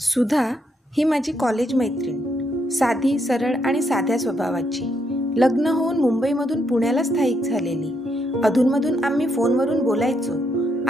सुधा ही माझी कॉलेज मैत्रीण. साधी सरळ आणि साध्या स्वभावाची. लग्न होऊन मुंबईमधून पुण्याला स्थायिक झालेली. अधूनमधून आम्ही फोनवरून बोलायचो.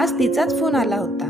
आज तिचाच फोन आला होता.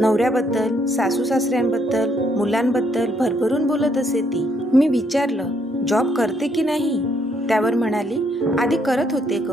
नवऱ्याबद्दल सासू सासऱ्यांबद्दल मुलांबद्दल भरभरून बोलत असे ती. मी विचारलं जॉब करते की नाही? त्यावर म्हणाली आधी करत होते ग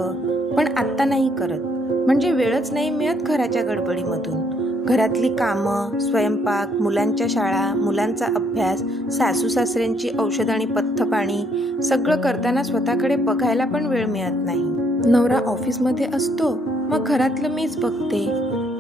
पण आत्ता नाही करत. म्हणजे वेळच नाही मिळत घराच्या गडबडीमधून. घरातली कामं स्वयंपाक मुलांच्या शाळा मुलांचा अभ्यास सासू सासऱ्यांची औषध आणि पथ्यपाणी सगळं करताना स्वतःकडे बघायला पण वेळ मिळत नाही. नवरा ऑफिसमध्ये असतो मग घरातलं मीच बघते.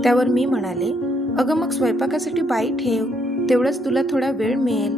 त्यावर मी म्हणाले अगं मग स्वयंपाकासाठी बाई ठेव तेवढंच तुला थोडा वेळ मिळेल.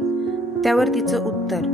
त्यावर तिचं उत्तर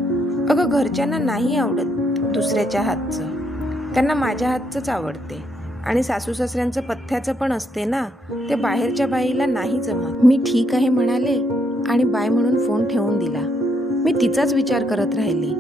अगं घरच्यांना नाही आवडत दुसऱ्याच्या हातचं. त्यांना माझ्या हातचंच आवडते. आणि सासू सासऱ्यांचं पथ्याचं पण असते ना ते बाहेरच्या बाईला नाही जमत. मी ठीक आहे म्हणाले आणि बाय म्हणून फोन ठेवून दिला. मी तिचाच विचार करत राहिले.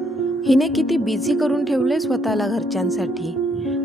हिने किती बिझी करून ठेवले स्वतःला घरच्यांसाठी.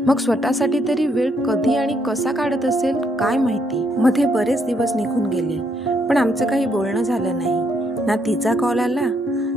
मग स्वतःसाठी तरी वेळ कधी आणि कसा काढत असेल काय माहिती. मध्ये बरेच दिवस निघून गेले पण आमचं काही बोलणं झालं नाही. ना तिचा कॉल आला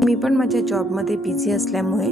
मी पण माझ्या जॉबमध्ये बिझी असल्यामुळे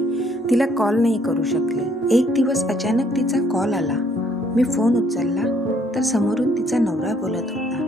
तिला कॉल नाही करू शकले. एक दिवस अचानक तिचा कॉल आला. मी फोन उचलला तर समोरून तिचा नवरा बोलत होता.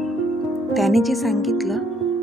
त्याने जे सांगितलं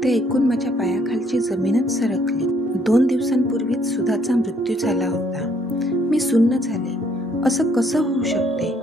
ते ऐकून माझ्या पायाखालची जमीनच सरकली. दोन दिवसांपूर्वीच सुधाचा मृत्यू झाला होता. मी सुन्न झाले. असं कसं होऊ शकते?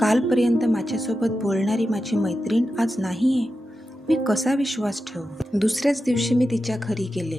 कालपर्यंत माझ्यासोबत बोलणारी माझी मैत्रीण आज नाही आहे मी कसा विश्वास ठेवू? दुसऱ्याच दिवशी मी तिच्या घरी गेले.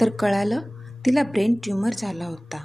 तर कळालं तिला ब्रेन ट्युमर झाला होता.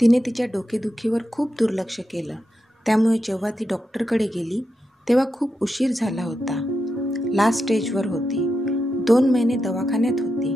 तिने तिच्या डोकेदुखीवर खूप दुर्लक्ष केलं. त्यामुळे जेव्हा ती डॉक्टरकडे गेली तेव्हा खूप उशीर झाला होता. लास्ट स्टेजवर होती. दोन महिने दवाखान्यात होती.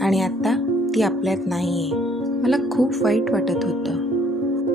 आणि आता ती आपल्यात नाही आहे मला खूप वाईट वाटत होतं.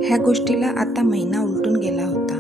ह्या गोष्टीला आता महिना उलटून गेला होता.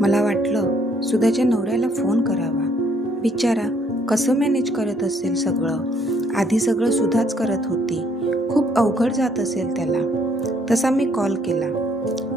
मला वाटलं सुधाच्या नवऱ्याला फोन करावा. बिचारा कसं मॅनेज करत असेल सगळं? आधी सगळं सुधाच करत होती. खूप अवघड जात असेल त्याला. तसा मी कॉल केला.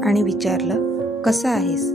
आणि विचारलं कसा आहेस?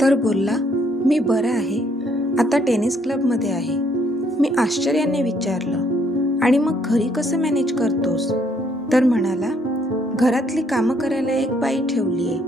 तर बोलला मी बरा आहे. आता टेनिस क्लबमध्ये आहे. मी आश्चर्याने विचारलं आणि मग घरी कसं मॅनेज करतोस? तर म्हणाला घरातली कामं करायला एक बाई ठेवली आहे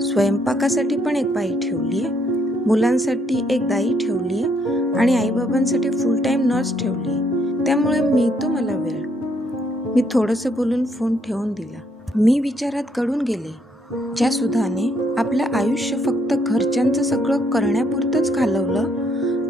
स्वयंपाकासाठी पण एक बाई ठेवली आहे मुलांसाठी एक दाई ठेवली आहे आणि आईबाबांसाठी फुल टाईम नर्स ठेवली आहे त्यामुळे मिळतो मला वेळ. मी थोडंसं बोलून फोन ठेवून दिला. मी विचारात गळून गेले. ज्या सुधाने आपलं आयुष्य फक्त घरच्यांचं सगळं करण्यापुरतंच घालवलं.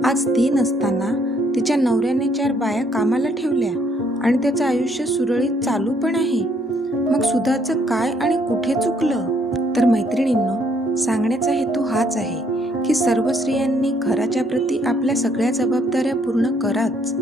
आज ती नसताना तिच्या नवऱ्याने चार बाया कामाला ठेवल्या आणि त्याचं आयुष्य सुरळीत चालू पण आहे. मग सुधाचं काय आणि कुठे चुकलं? तर मैत्रिणींनो सांगण्याचा हेतू हाच आहे की सर्व स्त्रियांनी घराच्या प्रती आपल्या सगळ्या जबाबदाऱ्या पूर्ण कराच.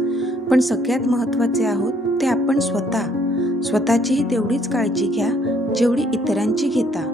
पण सगळ्यात महत्त्वाचे आहोत ते आपण स्वतः. स्वतःचीही तेवढीच काळजी घ्या जेवढी इतरांची घेता.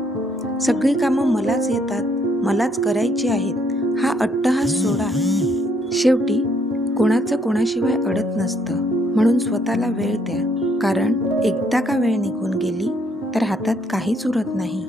सगळी कामं मलाच येतात मलाच करायची आहेत हा अट्टहास सोडा. शेवटी कोणाचं कोणाशिवाय अडत नसतं म्हणून स्वतःला वेळ द्या. कारण एकदा का वेळ निघून गेली तर हातात काहीच उरत नाही.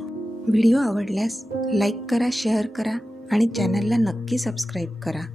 व्हिडिओ आवडल्यास लाईक करा शेअर करा आणि चॅनलला नक्की सबस्क्राईब करा.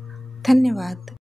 धन्यवाद.